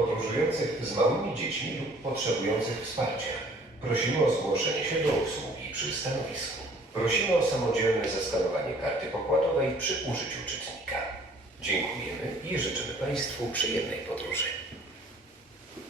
podróżujących z małymi dziećmi lub potrzebujących wsparcia. Prosimy o zgłoszenie się do obsługi przy stanowisku. Prosimy o samodzielne zeskanowanie karty pokładowej przy użyciu czytnika. Dziękujemy i życzymy Państwu przyjemnej podróży.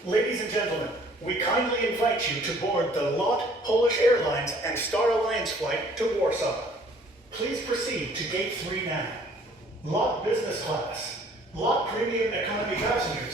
Ladies and gentlemen, we kindly invite you to board the LOT Polish Airlines and Star Alliance flight to Warsaw. Please proceed to gate 3 now. LOT Business Class, LOT Premium Economy passengers,